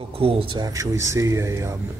So cool to actually see a um,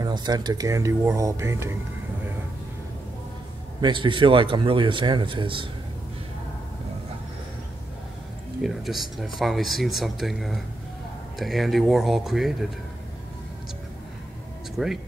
an authentic Andy Warhol painting. Uh, makes me feel like I'm really a fan of his. Uh, you know, just I've finally seen something uh, that Andy Warhol created. It's, it's great.